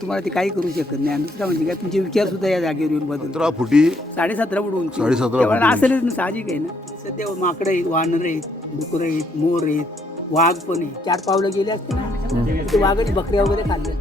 तुम्हाला ते काही करू शकत नाही. आणि दुसरं म्हणजे काय तुमचे विचार सुद्धा या जागेवर येऊन बदल सतरा फुटी साडेसतरा फूट उंची. साडेसतरा तेव्हा फूट असेलच ना साहजिक आहे ना? सध्या माकडं आहेत वानर आहेत डुकरं आहेत मोर आहेत वाघ पण आहे चार पावलं गेले असते ना? ते वाघच बकऱ्या वगैरे खाल्ल्या.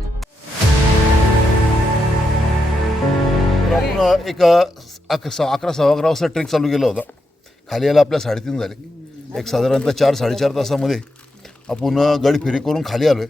आपण एक अक- स- अकरा सव्वा अकरा वाजता ट्रेक चालू केला होता. खाली यायला आपल्या साडेतीन झाले. एक साधारणतः चार साडेचार तासामध्ये आपण गड फेरी करून खाली आलोय.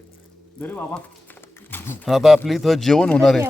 आणि आता आपली इथं जेवण होणार आहे.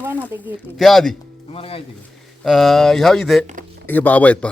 त्याआधी. अं, ह्या इथे हे बाबा आहेत पहा.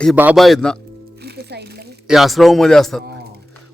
हे बाबा आहेत ना हे आश्रमामध्ये असतात.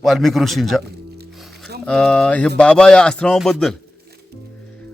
वाल्मिक ऋषींच्या. अं, हे बाबा या आश्रमाबद्दल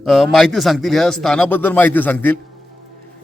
अं, माहिती सांगतील ह्या स्थानाबद्दल माहिती सांगतील.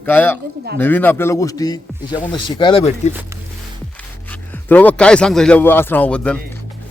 काय नवीन आपल्याला गोष्टी याच्यामधून शिकायला भेटतील. तर बाबा काय सांगता ह्या बाबा आश्रमाबद्दल?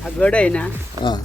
हा गड आहे ना हां.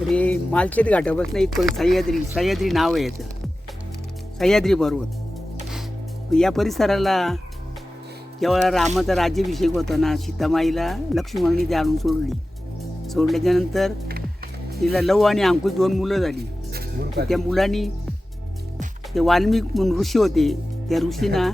तरी मालशेत घाटापासून एक परि- सह्याद्री सह्याद्री नाव आहे याचं. सह्याद्री पर्वत. या परिसराला जेव्हा रामाचा राज्याभिषेक होता ना सीतामाईला लक्ष्मणाने ते आणून सोडली. सोडल्याच्यानंतर तिला लव आणि अंकुश दोन मुलं झाली. त्या मुलांनी ते वाल्मिक म्हणून ऋषी होते. त्या ऋषींना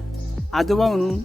आजोबा म्हणून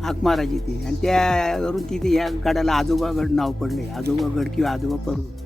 हाक मारायची ते. आणि त्यावरून तिथे या गडाला आजोबागड नाव पडले आजोबागड किंवा आजोबा पर्वत.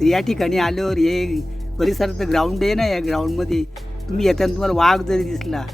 तर या ठिकाणी आल्यावर हे परिसराचं ग्राउंड आहे ना या ग्राउंडमध्ये तुम्ही येताना तुम्हाला वाघ जरी दिसला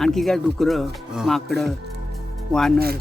आणखी काय डुकरं माकडं वानर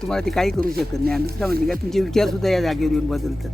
तुम्हाला ते काही करू शकत नाही. आणि दुसरं म्हणजे काय तुमचे विचारसुद्धा या जागेवर येऊन बदलतात.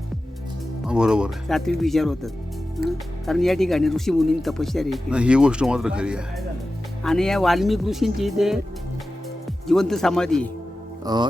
बरोबर सात्विक विचार होतात? कारण या ठिकाणी ऋषी मुनींनी तपश्चर्या ही गोष्ट मात्र खरी आहे. आणि या वाल्मिक ऋषींची इथे जिवंत समाधी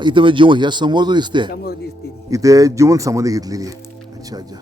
इथं जीवन ह्या समोर दिसते समोर दिसते ती. इथे जीवन समाधी घेतलेली आहे. अच्छा अच्छा.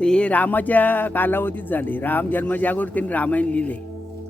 तर हे रामाच्या कालावधीत झाले. राम जन्माच्या अगोदर त्यांनी रामायण लिहिले.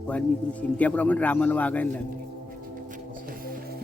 वाल्मिक ऋषींनी त्याप्रमाणे रामाला वागायला लागले.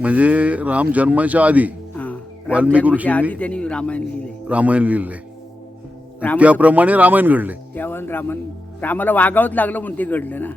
म्हणजे राम जन्माच्या आधी हां. वाल्मिक ऋषींनी- आधी त्यांनी रामायण लिहिले. रामायण रामाचं- त्याप्रमाणे रामायण घडले. तेव्हा रामन रामाला वागावंच लागलं म्हणून ते घडलं ना.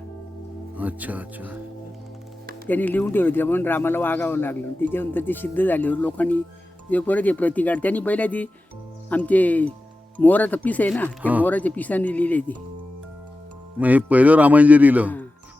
अच्छा अच्छा. त्यांनी लिहून ठेवलं त्यामुळे रामाला वागावं लागलं. त्याच्यानंतर ते सिद्ध झाल्यावर लोकांनी ते परत हे प्रतिकार त्यांनी पहिल्या ती आमचे मोराचं पीस आहे ना त्या हां. मोराच्या पिसांनी लिहिले ती. मग हे पहिलं रामायण जे लिहिलं.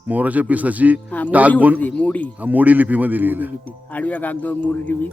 मोराच्या पिसाची हां, टाक मोडी होती ती, मोडी. हा, मोडी लिपीमध्ये लिहिलं लिपी. आडव्या कागदावर मोडी लिपी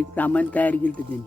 एक सामान तयार केलं होतं त्यांनी.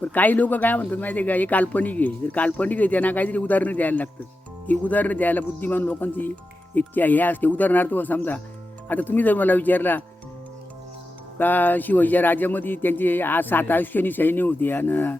पण काही लोक काय म्हणतात माहिती आहे का हे काल्पनिक आहे. जर काल्पनिक आहे त्यांना काहीतरी उदाहरणं द्यायला लागतात. ती उदाहरणं द्यायला बुद्धिमान लोकांची इच्छा हे असते उदाहरणार्थ समजा. आता तुम्ही जर मला विचारला का शिवाजीच्या राज्यामध्ये त्यांचे आज सात आयुष्यानी सैन्य होते आणि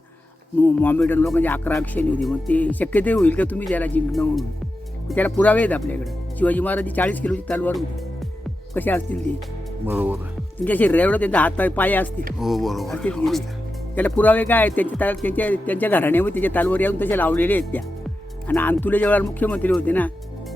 मॉमेडन लोकांचे अकरा आयुष्यानी होते. मग ते शक्यते होईल का तुम्ही त्याला जिंकणं म्हणून? त्याला पुरावे आहेत आपल्याकडे. शिवाजी महाराज चाळीस किलोची तलवार होती. कसे असतील ते? बरोबर. आहे त्यांच्या शरीरावर त्यांचा हात पाय असतील. हो बरोबर. असतील आहे. की नाही? त्याला पुरावे काय आहेत? त्यांच्या ता- त्यांच्या त्यांच्या घराण्यामध्ये त्याच्या तालवर येऊन तशा लावलेले आहेत त्या. आणि अंतुले जेव्हा मुख्यमंत्री होते ना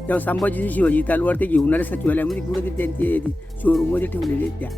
तेव्हा संभाजी शिवाजी तालवार ते घेऊन आले सचिवालयामध्ये. कुठेतरी त्यांचे शोरूममध्ये ठेवलेले आहेत त्या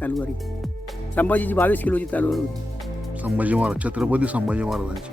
तालवारी. संभाजीची बावीस किलोची तालवार होती. संभाजी महाराज छत्रपती संभाजी महाराजांची.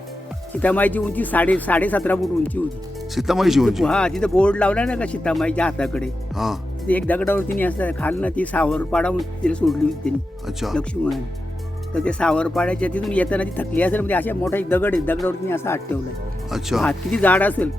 सीतामाईची उंची साडे साडेसतरा फूट उंची होती. सीतामाईची उंची? हा तिथं बोर्ड लावला ना का सीतामाईच्या हाताकडे? हा. ते एक दगडावर तिने असं खालनं ती सावर पाडा तिला सोडली होती त्यांनी. अच्छा. लक्ष्मणाने. तर ते सावरपाड्याच्या तिथून येताना ती थकली असेल म्हणजे अशा मोठा एक दगड आहे दगडावर तिने असा हात ठेवलाय. अच्छा. हात किती जाड असेल?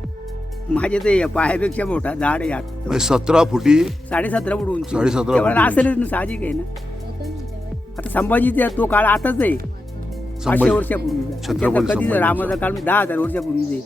माझे ते पायापेक्षा मोठा जाड आहे हात. म्हणजे सतरा फुटी? साडेसतरा फूट उंची. साडेसतरा तेव्हा फूट असेलच ना साहजिक आहे ना. आता संभाजीचा तो काळ आताच आहे. पाचशे वर्षापूर्वीचा छत्रपती कधीच संभाजीचा. रामाचा काळ म्हणजे दहा हजार वर्षापूर्वीच आहे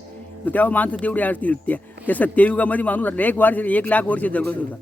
मग तेव्हा माणसं तेवढी असतील. त्या त्या सत्ययुगामध्ये माणूस एक वर्ष एक लाख वर्ष जगत होता.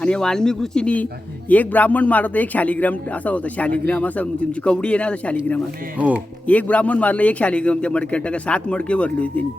आणि वाल्मिक ऋषींनी एक ब्राह्मण मारत एक शालिग्राम असा होता. शालिग्राम असा तुमची कवडी आहे ना असं शालिग्राम असं. हो. एक ब्राह्मण मारलं एक शालिग्राम. त्या मडक्यात टाका सात मडके भरले होते त्यांनी.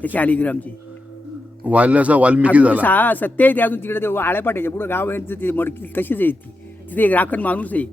त्या शालिग्रामची. वाल्याचा वाल्मिकी झाला. सहा सत्य आहे ते अजून तिकडे. ते आळ्यापाट्याच्या पुढे गाव आहे ते मडकी तशीच आहे ती. तिथे एक राखण माणूस आहे.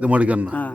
ते मडक्यांना हा.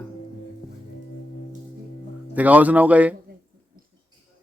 त्या गावाचं नाव काय आहे?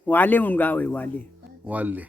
वाले म्हणून गाव आहे वाले. वाल्ले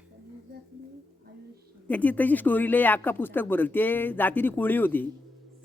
त्याची तशी स्टोरीला आहे, अख्खा पुस्तक भरल. ते जातीने कोळी होती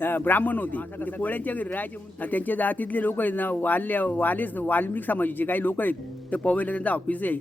अं, ब्राह्मण होते. ते कोळ्यांच्या घरी राहायचे म्हणून त्यांच्या जातीतले लोक आहेत ना वाल्य वालेच वाल्मिक समाजाचे काही लोक आहेत ते पवईला त्यांचं ऑफिस आहे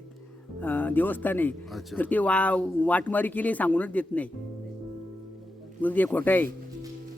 अं, देवस्थान आहे. अच्छा. तर ते वा वाटमारी केली सांगूनच देत नाही. मग ते खोटं आहे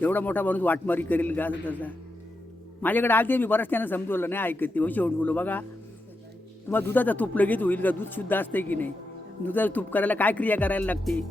एवढा मोठा माणूस वाटमारी करेल का असं तसा? माझ्याकडे आलते मी बऱ्याच त्यांना समजवलं नाही ऐकत ते. शेवट बोलू बघा तुम्हाला दुधाचा तूप लगेच होईल का? दूध शुद्ध असतं की नाही? दुधाचं तूप करायला काय क्रिया करायला लागते?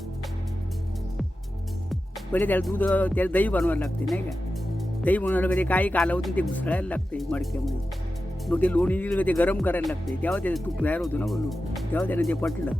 पहिले त्याला दूध त्याला दही बनवायला लागते नाही का? दही बनवायला कधी काही कालावधी ते घुसळायला लागते मडक्यामध्ये मग ते लोणी दिलं का ते गरम करायला लागते तेव्हा त्याचं तूप तयार होतो ना बोलू तेव्हा त्यानं ते पटलं.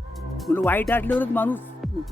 म्हणून वाईट असल्यावरच माणूस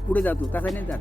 पुढे जातो तसा नाही जात.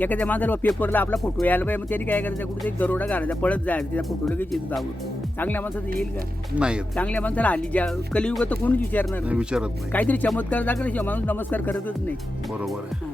एखाद्या माणसाला पेपरला आपला फोटो यायला पाहिजे मग त्यांनी काय करायचं? कुठे दरोडा घालायचा पळत जायचं त्याचा फोटो लगेच येतो जाऊन चांगल्या माणसाचं येईल का? नाही येत. चांगल्या माणसाला हल्ली ज्या कलियुगात तर कोणीच विचारणार नाही नाही. विचारत नाही. काहीतरी चमत्कार दाखवल्याशिवाय माणूस नमस्कार करतच नाही. बरोबर आहे. हां.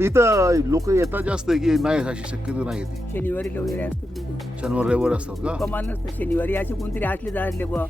इथं लोक येतात जास्त की नाही अशी शक्यतो नाही येते शनिवारी वगैरे असतात लोक. शनिवार रविवार असतात का? कमाल नसतं शनिवारी असे कोणतरी असले तर असले बा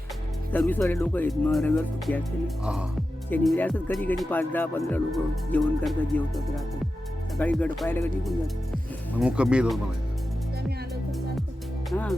सर्व्हिसवाले लोक आहेत मग रविवार सुट्टी असते ना. हा. शनिवारी असतात कधी कधी पाच दहा पंधरा लोक जेवण करतात जेवतात राहतात. सकाळी गड पाहायला कधी निघून जातात मग कमी येतात मला हां.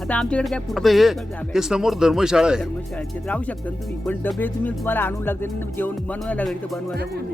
आता आमच्याकडे काय आता हे. हे समोर धर्मशाळा आहे. धर्मशाळेत राहू शकता ना तुम्ही पण डबे तुम्ही तुम्हाला आणून लागतील ना जेवण बनवायला घरी तर बनवायला कोण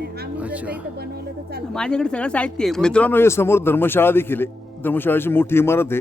माझ्याकडे सगळं साहित्य आहे मित्रांनो हे समोर धर्मशाळा देखील आहे. धर्मशाळेची मोठी इमारत आहे.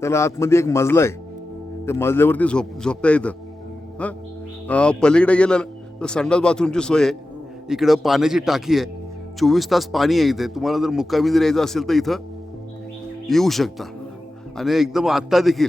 त्याला आतमध्ये एक मजला आहे. त्या मजल्यावरती झोप झोपता येतं हां? पलीकडे गेलं तर संडास बाथरूमची सोय आहे. इकडं पाण्याची टाकी आहे. चोवीस तास पाणी आहे इथे. तुम्हाला जर मुक्कामी जर यायचं असेल तर इथं येऊ शकता. आणि एकदम आत्ता देखील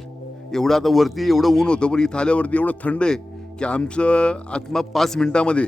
एवढं आता वरती एवढं ऊन होतं पण इथं आल्यावरती एवढं थंड आहे की आमचं आत्मा पाच मिनिटामध्ये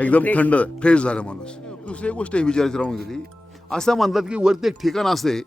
एकदम. थंड फ्रेश झाला माणूस. दुसरी एक गोष्ट हे विचारायची राहून गेली. असं म्हणतात की वरती एक ठिकाण असं आहे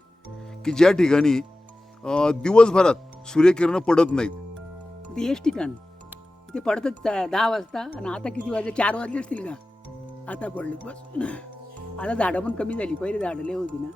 की ज्या ठिकाणी दिवसभरात सूर्यकिरणं पडत नाहीत. ठिकाण. ते पडतात दहा वाजता आणि आता किती वाजले चार वाजले असतील का? आता पडले. बस. आता झाडं पण कमी झाली. पहिले झाडं लय होती ना.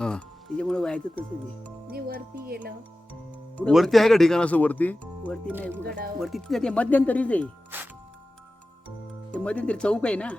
हां. त्याच्यामुळे व्हायचं तसंच आहे. वरती गेलं. पुढं वरती आहे का ठिकाण असं वरती? वरती नाही. पुढं. वरती तिथं ते मध्यंतरीच आहे. ते मध्यंतरी चौक आहे ना.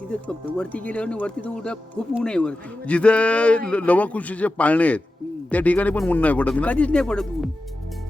तिथेच फक्त. वरती गेल्यावर वरती तर उठं खूप ऊन आहे वरती. जिथे ल- लवकुशीचे पाळणे आहेत हम्म. त्या ठिकाणी पण ऊन नाही पडत ना? कधीच नाही पडत ऊन.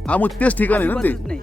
हा मग तेच ठिकाण आहे ना ते? अजिबातच नाही.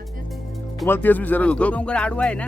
तुम्हाला तेच विचारत तो होतो. डोंगर आडवा आहे ना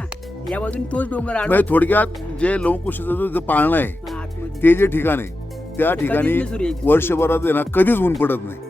या बाजूने तोच डोंगर आडवा म्हणजे थोडक्यात जे लवकुशीचं जो जो पाळणं आहे हा, आतमध्ये. ते जे ठिकाण आहे त्या कधीच ठिकाणी नाही सूर्याची- वर्षभरात आहे ना कधीच ऊन पडत नाही.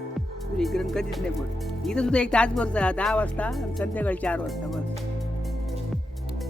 कधीच नाही पडत. इथं सुद्धा एक तास भरचा दहा वाजता आणि संध्याकाळी चार वाजता बस.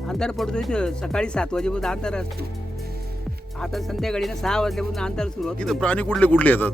अंधार पडतो इथं सकाळी सात वाजेपर्यंत अंधार असतो. आता संध्याकाळी ना सहा वाजल्यापासून अंधार सुरू इथं होतो प्राणी कुठले कुठले येतात?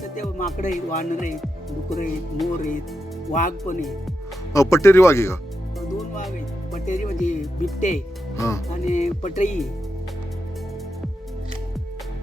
सध्या माकडं आहेत वानर आहेत डुकरं आहेत मोर आहेत वाघ पण आहेत. अ, पट्टेरी वाघ आहे का? दोन वाघ आहेत. पटेरी म्हणजे बिबटे हां. आणि पटई.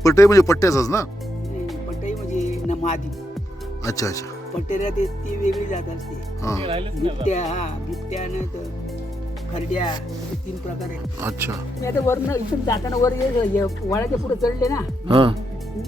पट्टे म्हणजे पट्ट्याचाच ना? पटई म्हणजे न मादी अच्छा अच्छा. पटेऱ्या ते ती वेगळी जात असते. हां. बिबट्या हा बिबट्या न तर खरड्या असे तीन प्रकार आहेत. अच्छा. मी आता वरनं इथून जाताना वर ये- ये वळाच्या पुढे चढले ना. हां.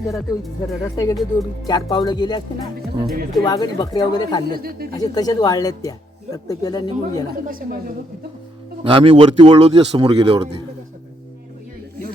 जरा ते जरा रस्ता गेले दोन चार पावलं गेले असते ना तिथे वाघाने बकऱ्या वगैरे खाल्ल्या असे तशाच वाळल्यात त्या. रक्त पेला निघून गेला. आम्ही वरती वळलो त्या समोर गेल्यावरती.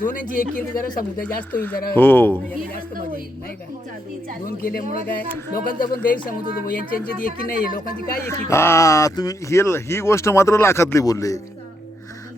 दोन्हीची एक केली जरा जास्त होईल जरा. हो. जास्त मजा येईल नाही का? दोन केल्यामुळे काय लोकांचा पण गैरसमज होतो बुवा, यांच्या यांच्यात एकी नाही लोकांची काय एकी? हा तुम्ही ही ही गोष्ट मात्र लाखातली बोलले.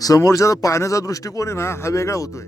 समोरच्या पाण्याचा दृष्टिकोन आहे ना हा वेगळा होतोय.